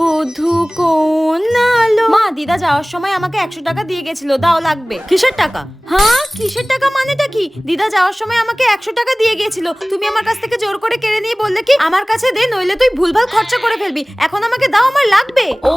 বধু কোন আলো? মা দিদা যাওয়ার সময় আমাকে একশো টাকা দিয়ে গেছিল দাও লাগবে। কিসের টাকা? হ্যাঁ কিসের টাকা মানেটা কি? দিদা যাওয়ার সময় আমাকে একশো টাকা দিয়ে গিয়েছিল তুমি আমার কাছ থেকে জোর করে কেড়ে নিয়ে বললে কি আমার কাছে দে নইলে তুই ভুলভাল খরচা করে ফেলবি। এখন আমাকে দাও আমার লাগবে। ও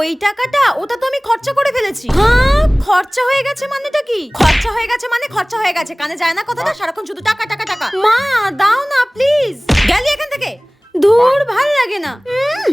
ওই টাকাটা? ওটা তো আমি খরচা করে ফেলেছি। হ্যাঁ খরচা হয়ে গেছে মানেটা কি? খরচা হয়ে গেছে মানে খরচা হয়ে গেছে। কানে যায় না কথাটা সারাক্ষণ শুধু টাকা টাকা টাকা। মা দাও না প্লিজ। গেলি এখান থেকে? দূর ভালো লাগে না। উম।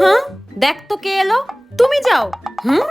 হ্যাঁ দেখ তো কে এলো। তুমি যাও। হুম?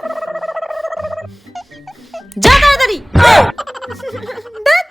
যা তাড়াতাড়ি। ধ্যাৎ।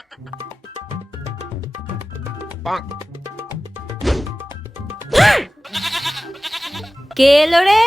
কে এলো রে?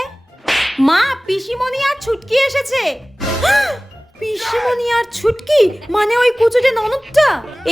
মা, পিসিমণি আর ছুটকি এসেছে। পিসিমণি আর ছুটকি? মানে ওই কুচুটে ননদটা?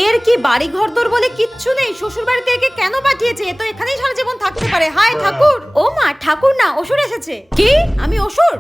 এর কি বাড়ি ঘর দর বলে কিচ্ছু নেই? শ্বশুর বাড়িতে একে কেন পাঠিয়েছে? এ তো এখানেই সারা জীবন থাকতে পারে। হায় ঠাকুর! ও মা ঠাকুর না অসুর এসেছে। কি? আমি অসুর?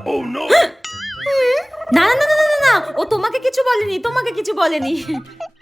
না না না না না না ও তোমাকে কিছু বলেনি তোমাকে কিছু বলেনি।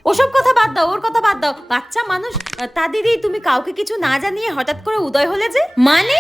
ওসব কথা বাদ দাও ওর কথা বাদ দাও। বাচ্চা মানুষ তা দিদি তুমি কাউকে কিছু না জানিয়ে হঠাৎ করে উদয় হলে যে? মানে?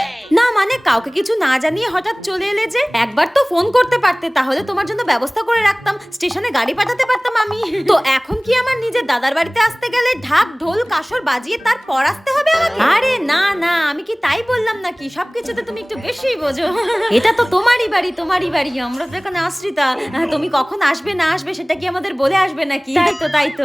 মানে কাউকে কিছু না জানিয়ে হঠাৎ চলে এলে যে একবার তো ফোন করতে পারতে তাহলে তোমার জন্য ব্যবস্থা করে রাখতাম স্টেশনে গাড়ি পাঠাতে পারতাম আমি। তো এখন কি আমার নিজের দাদার বাড়িতে আসতে গেলে ঢাক ঢোল কাসর বাজিয়ে তারপর আসতে হবে আমাকে? আরে না না আমি কি তাই বললাম নাকি? সবকিছুতে তুমি একটু বেশি বোঝো। এটা তো তোমারই বাড়ি তোমারই বাড়ি আমরা তো এখানে আশ্রিতা। তুমি কখন আসবে না আসবে সেটা কি আমাদের বলে আসবে নাকি? তাই তো তাই তো।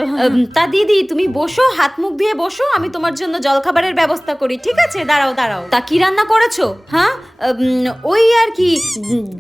তা দিদি তুমি বসো হাত মুখ দিয়ে বসো আমি তোমার জন্য জলখাবারের ব্যবস্থা করি ঠিক আছে? দাঁড়াও দাঁড়াও। তা কি রান্না করেছ? হ্যাঁ ওই আর কি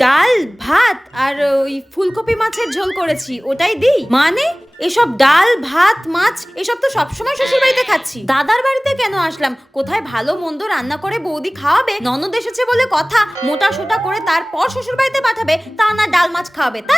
ডাল, ভাত আর ওই ফুলকপি মাছের ঝোল করেছি, ওটাই দিই। মানে এসব ডাল ভাত মাছ এসব তো সবসময় শ্বশুর বাড়িতে খাচ্ছি। দাদার বাড়িতে কেন আসলাম? কোথায় ভালো মন্দ রান্না করে বৌদি খাওয়াবে? ননদ এসেছে বলে কথা মোটা সোটা করে তারপর শ্বশুর বাড়িতে পাঠাবে তা না ডাল মাছ খাওয়াবে। তা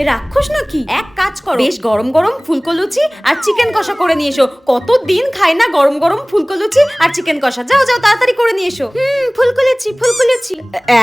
এ রাক্ষস নাকি? এক কাজ করো। বেশ গরম গরম ফুলকো লুচি আর চিকেন কষা করে নিয়ে এসো। কত দিন খাই না গরম গরম ফুলকো লুচি আর চিকেন কষা। যাও যাও তাড়াতাড়ি করে নিয়ে এসো। হুম ফুলকো লুচি ফুলকো লুচি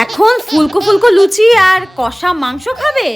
এখন ফুলকো ফুলকো লুচি আর কষা মাংস খাবে?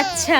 আচ্ছা।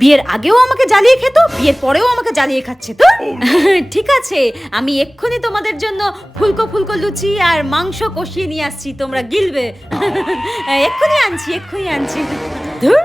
বিয়ের আগেও আমাকে জ্বালিয়ে খেত? বিয়ের পরেও আমাকে জ্বালিয়ে খাচ্ছে তো? ঠিক আছে আমি এক্ষুনি তোমাদের জন্য ফুলকো ফুলকো লুচি আর মাংস কষিয়ে নিয়ে আসছি তোমরা গিলবে। এক্ষুনি আনছি এক্ষুনি আনছি। ধুর।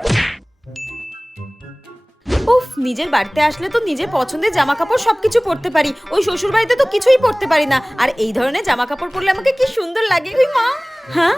উফ নিজের বাড়িতে আসলে তো নিজের পছন্দের জামা কাপড় সবকিছু পরতে পারি। ওই শ্বশুর বাড়িতে তো কিছুই পরতে পারি না। আর এই ধরনের জামা কাপড় পরলে আমাকে কি সুন্দর লাগে ওই মা। হ্যাঁ?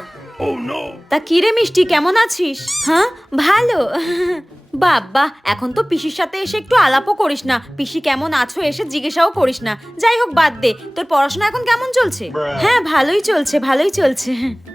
তা কিরে মিষ্টি কেমন আছিস? হ্যাঁ? ভালো। বাবা এখন তো পিসির সাথে এসে একটু আলাপও করিস না। পিসি কেমন আছো এসে জিজ্ঞাসাও করিস না। যাই হোক বাদ দে। তোর পড়াশোনা এখন কেমন চলছে? হ্যাঁ ভালোই চলছে ভালোই চলছে।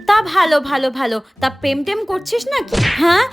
তা ভালো ভালো ভালো। তা প্রেম টেম করছিস নাকি? হ্যাঁ?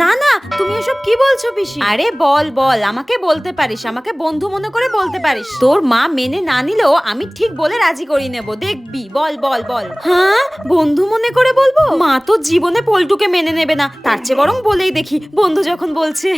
না না, তুমি এসব কি বলছো পিসি? আরে বল বল, আমাকে বলতে পারিস, আমাকে বন্ধু মনে করে বলতে পারিস। তোর মা মেনে না নিলেও আমি ঠিক বলে রাজি করিয়ে নেব, দেখবি, বল বল বল। হ্যাঁ? বন্ধু মনে করে বলব? মা তো জীবনে পল্টুকে মেনে নেবে না, তার চেয়ে বরং বলেই দেখি, বন্ধু যখন বলছে।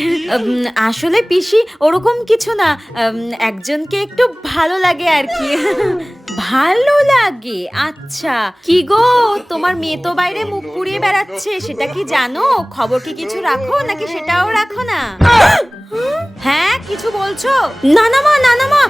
আসলে পিসি, ওরকম কিছু না একজনকে একটু ভালো লাগে আর কি। ভালো লাগে। আচ্ছা কি গো, তোমার মেয়ে তো বাইরে মুখ পুড়িয়ে বেড়াচ্ছে, সেটা কি জানো? খবর কি কিছু রাখো, নাকি সেটাও রাখো না? হ্যাঁ কিছু বলছো? না না মা, না না মা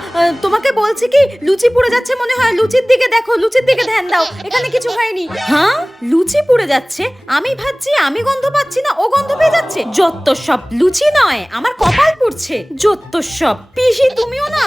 তোমাকে বলছি কি, লুচি পুড়ে যাচ্ছে মনে হয়, লুচির দিকে দেখো, লুচির দিকে ধ্যান দাও, এখানে কিছু হয়নি। হ্যাঁ লুচি পুড়ে যাচ্ছে, আমি ভাবছি, আমি গন্ধ পাচ্ছি না, ও গন্ধ পেয়ে যাচ্ছে। যত সব লুচি নয়, আমার কপাল পুড়ছে, যত সব। পিসি, তুমিও না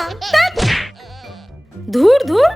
ধুর ধুর।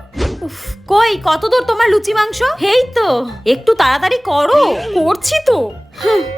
উফ, কই কত দূর তোমার লুচি মাংস? হেই তো একটু তাড়াতাড়ি করো। করছি তো।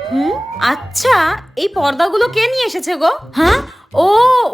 হুম, আচ্ছা এই পর্দাগুলো কে নিয়ে এসেছে গো? হ্যাঁ? ও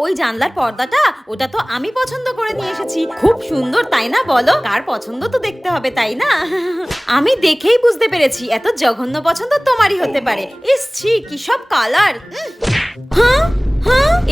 ওই জানলার পর্দাটা ওটা তো আমি পছন্দ করে নিয়ে এসেছি। খুব সুন্দর তাই না বলো? কার পছন্দ তো দেখতে হবে তাই না? আমি দেখেই বুঝতে পেরেছি এত জঘন্য পছন্দ তোমারই হতে পারে। ইস ছি কি সব কালার হ্যাঁ?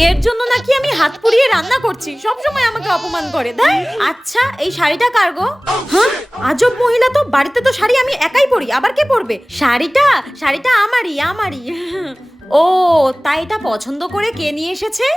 এর জন্য নাকি আমি হাত পুড়িয়ে রান্না করছি। সব সময় আমাকে অপমান করে দেয় আচ্ছা এই শাড়িটা কার গো? হ্যাঁ? আজব মহিলা তো, বাড়িতে তো শাড়ি আমি একাই পরি, আবার কে পরবে? শাড়িটা? শাড়িটা আমারই আমারই। ও, তাই এটা পছন্দ করে কে নিয়ে এসেছে?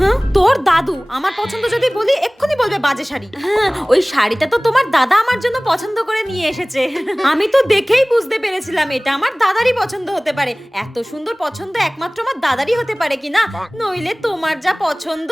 হ্যাঁ? তোর দাদু আমার পছন্দ যদি বলি এক্ষুনি বলবে বাজে শাড়ি। হ্যাঁ ওই শাড়িটা তো তোমার দাদা আমার জন্য পছন্দ করে নিয়ে এসেছে। আমি তো দেখেই বুঝতে পেরেছিলাম এটা আমার দাদারই পছন্দ হতে পারে। এত সুন্দর পছন্দ একমাত্র আমার দাদারই হতে পারে কি না? নইলে তোমার যা পছন্দ।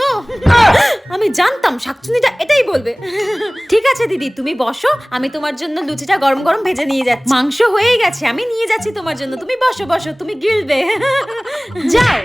আমি জানতাম শাকচুনিটা এটাই বলবে। ঠিক আছে দিদি তুমি বসো আমি তোমার জন্য লুচিটা গরম গরম ভেজে নিয়ে যাচ্ছি। মাংস হয়েই গেছে আমি নিয়ে যাচ্ছি তোমার জন্য। তুমি বসো বসো তুমি গিলবে। যাও।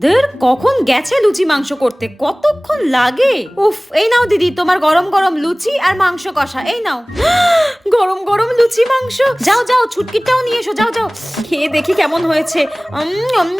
দের কখন গেছে লুচি মাংস করতে? কতক্ষণ লাগে? উফ এই নাও দিদি তোমার গরম গরম লুচি আর মাংস কষা এই নাও। গরম গরম লুচি মাংস। যাও যাও ছুটকিটাও নিয়ে এসো যাও যাও। খেয়ে দেখি কেমন হয়েছে।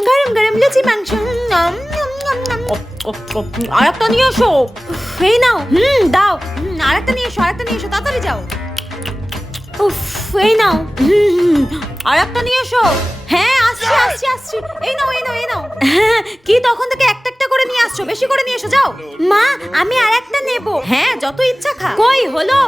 গরম গরম লুচি মাংস আরেকটা নিয়ে এসো। এই নাও হুম দাও। আরেকটা নিয়ে এসো আরেকটা নিয়ে এসো তাড়াতাড়ি যাও। উফ এই নাও হুম, হুম, আর একটা নিয়ে এসো। হ্যাঁ আসছি আসছি আসছি। এই নাও এই নাও এই নাও। হ্যাঁ কি তখন থেকে একটা একটা করে নিয়ে আসছো? বেশি করে নিয়ে এসো যাও। মা আমি আর একটা নেব। হ্যাঁ যত ইচ্ছা খা। কই হলো?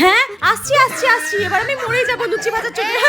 হ্যাঁ আসছি আসছি আসছি। এবার আমি মরেই যাব লুচি ভাজার চোখে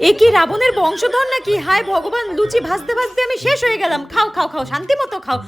এ কি রাবণের বংশধর নাকি? হায় ভগবান লুচি ভাজতে ভাজতে আমি শেষ হয়ে গেলাম। খাও খাও খাও শান্তি মতো খাও।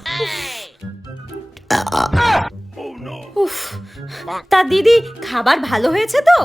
উফ। উফ তা দিদি খাবার ভালো হয়েছে তো?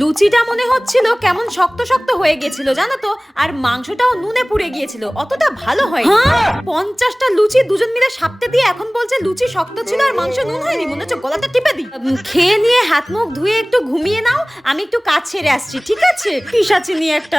লুচিটা মনে হচ্ছিল কেমন শক্ত শক্ত হয়ে গেছিল জানো তো? আর মাংসটাও নুনে পুড়ে গিয়েছিল অতটা ভালো হয়। পঞ্চাশটা লুচি দুজন মিলে সাপতে দিয়ে এখন বলছে লুচি শক্ত ছিল আর মাংস নুন হয়নি মনে হচ্ছে গলাটা টিপে দিই। খেয়ে নিয়ে হাত মুখ ধুয়ে একটু ঘুমিয়ে নাও আমি একটু কাজ ছেড়ে আসছি ঠিক আছে? পিসাচি নিয়ে একটা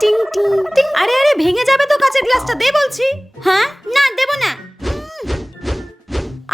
টিং টিং টিং। আরে আরে ভেঙে যাবে তো কাঁচের গ্লাসটা দে বলছি। হ্যাঁ? না দেব না।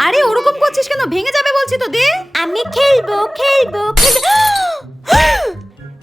আরে ওরকম করছিস কেন? ভেঙে যাবে বলছি তো দে। আমি খেলব খেলব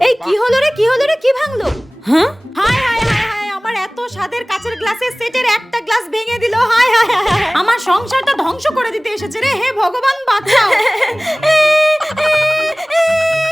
এই কি হলো রে কি হলো রে কি ভাঙলো? হ্যাঁ? হায় হায় হায় হায় আমার এত স্বাদের কাচের গ্লাসের সেটের একটা গ্লাস ভেঙে দিল হায় হায় হায়। আমার সংসারটা ধ্বংস করে দিতে এসেছে রে হে ভগবান বাঁচাও।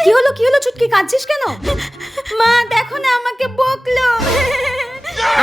কি হলো কি হলো ছুটকি কাঁদছিস কেন? মা দেখো না আমাকে বকলো।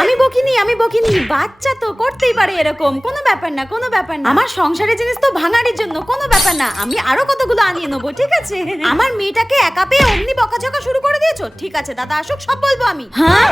আমি বকিনি আমি বকিনি বাচ্চা তো করতেই পারে এরকম। কোনো ব্যাপার না কোনো ব্যাপার না। আমার সংসারের জিনিস তো ভাঙাড়ির জন্য কোনো ব্যাপার না। আমি আরও কতগুলো আনিয়ে নেব ঠিক আছে? আমার মেয়েটাকে একা পেয়ে অমনি বকাঝকা শুরু করে দিয়েছ? ঠিক আছে দাদা আসুক সব বলব আমি। হ্যাঁ?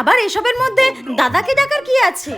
আবার এসবের মধ্যে দাদাকে ডাকার কি আছে?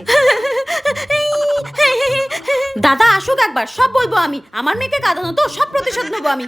দাদা আসুক একবার সব বলব আমি। আমার মেয়েকে কাঁদানো তো সব প্রতিশোধ নেব আমি?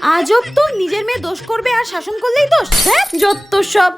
আজব তো নিজের মেয়ে দোষ করবে আর শাসন করলেই দোষ। হ্যাঁ যত সব।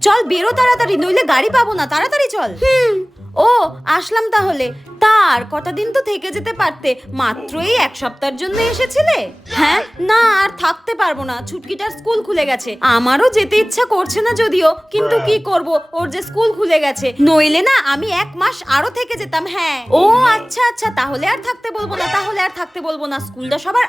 চল বেরো তাড়াতাড়ি নইলে গাড়ি পাবো না তাড়াতাড়ি চল। হুম। ও আসলাম তাহলে। তার কটা দিন তো থেকে যেতে পারতে। মাত্রই এক সপ্তাহের জন্য এসেছিলে? হ্যাঁ? না আর থাকতে পারব না। ছুটকিটার স্কুল খুলে গেছে। আমারও যেতে ইচ্ছা করছে না যদিও কিন্তু কি করব? ওর যে স্কুল খুলে গেছে। নইলে না আমি এক মাস আরও থেকে যেতাম হ্যাঁ। ও আচ্ছা আচ্ছা তাহলে আর থাকতে বলব না তাহলে আর থাকতে বলব না। স্কুলটা সবার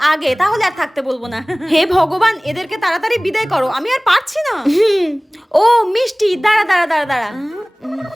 আগে তাহলে আর থাকতে বলব না। হে ভগবান এদেরকে তাড়াতাড়ি বিদায় করো আমি আর পারছি না। হুম। ও মিষ্টি দাঁড়া দাঁড়া দাঁড়া দাঁড়া। হুম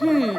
হুম।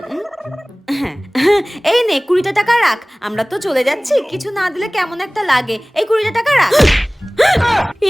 এই নে, কুড়িটা টাকা রাখ। আমরা তো চলে যাচ্ছি। কিছু না দিলে কেমন একটা লাগে। এই কুড়িটা টাকা রাখ।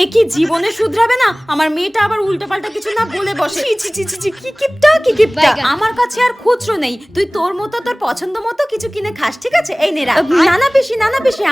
এ কি জীবনে শুধরাবে না? আমার মেয়েটা আবার উল্টোপাল্টা কিছু না বলে বসে। ছি ছি ছি ছি কি কিপটা কি কিপটা। আমার কাছে আর খুচরো নেই। তুই তোর মতো তোর পছন্দ মতো কিছু কিনে খাস ঠিক আছে? এই নে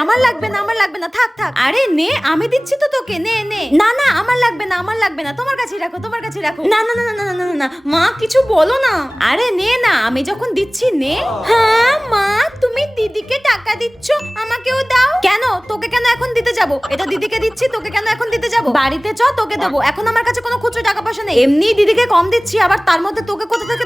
আমার লাগবে না আমার লাগবে না থাক থাক। আরে নে আমি দিচ্ছি তো তোকে নে নে। না না আমার লাগবে না আমার লাগবে না তোমার কাছে রাখো তোমার কাছে রাখো। না না না না না না, মা কিছু বলো না। আরে নে না আমি যখন দিচ্ছি নে। হ্যাঁ মা তুমি দিদিকে টাকা দিচ্ছ আমাকেও দাও। কেন? তোকে কেন এখন দিতে যাব? এটা দিদিকে দিচ্ছি তোকে কেন এখন যাব? বাড়িতে চ তোকে দেবো। এখন আমার কাছে কোনো খুচরো টাকা পয়সা নেই। এমনি দিদিকে কম দিচ্ছি আবার তার মধ্যে তোকে কোথা থেকে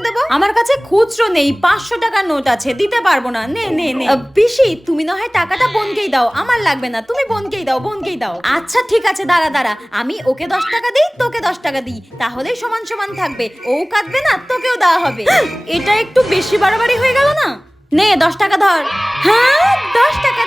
দেবো? আমার কাছে খুচরো নেই পাঁচশো টাকার নোট আছে দিতে পারব না। নে নে নে। পিসি তুমি না হয় টাকাটা বোনকেই দাও আমার লাগবে না। তুমি বোনকেই দাও বোনকেই দাও। আচ্ছা ঠিক আছে দাঁড়া দাঁড়া। আমি ওকে দশ টাকা দিই তোকে দশ টাকা দিই। তাহলে সমান সমান থাকবে। ও কাঁদবে না তোকেও দেওয়া হবে। এটা একটু বেশি বাড়াবাড়ি হয়ে গেল না? নে দশ টাকা ধর। হ্যাঁ দশ টাকা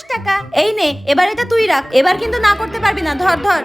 দশ টাকা। এই নে, এবার এটা তুই রাখ। এবার কিন্তু না করতে পারবি না, ধর ধর।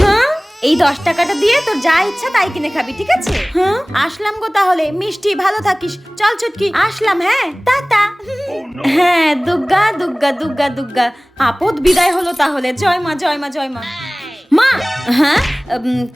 হ্যাঁ? এই দশ টাকাটা দিয়ে তোর যা ইচ্ছা তাই কিনে খাবি, ঠিক আছে? হ্যাঁ? আসলাম গো তাহলে। মিষ্টি, ভালো থাকিস। চল চুটকি আসলাম হ্যাঁ? টাটা। হ্যাঁ দুগ্গা দুগ্গা দুগ্গা দুগ্গা। আপদ বিদায় হলো তাহলে। জয় মা জয় মা জয় মা। মা হ্যাঁ?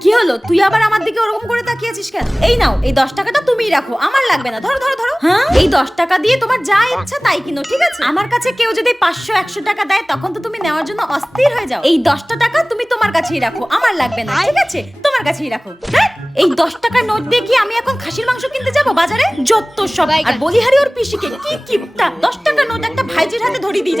কি হলো? তুই আবার আমার দিকে ওরকম করে তাকিয়ে আছিস কেন? এই নাও এই দশ টাকাটা তুমিই রাখো আমার লাগবে না ধরো ধরো ধরো। হ্যাঁ? এই দশ টাকা দিয়ে তোমার যা ইচ্ছা তাই কিনো ঠিক আছে? আমার কাছে কেউ যদি পাঁচশো একশো টাকা দেয় তখন তো তুমি নেওয়ার জন্য অস্থির হয়ে যাও। এই দশটা টাকা তুমি তোমার কাছেই রাখো আমার লাগবে না ঠিক আছে? তোমার কাছেই রাখো। ধ্যাৎ, এই দশ টাকার নোট দিয়ে কি আমি এখন খাসির মাংস কিনতে যাব বাজারে? যত সব। আর বলিহারি ওর পিসিকে কি কিপটা? দশ টাকার নোট একটা ভাইজির হাতে ধরিয়ে দিয়ে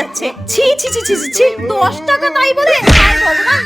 যাচ্ছে। ছি ছি ছি ছি ছি, ছি দশ টাকা তাই বলে? ভগবান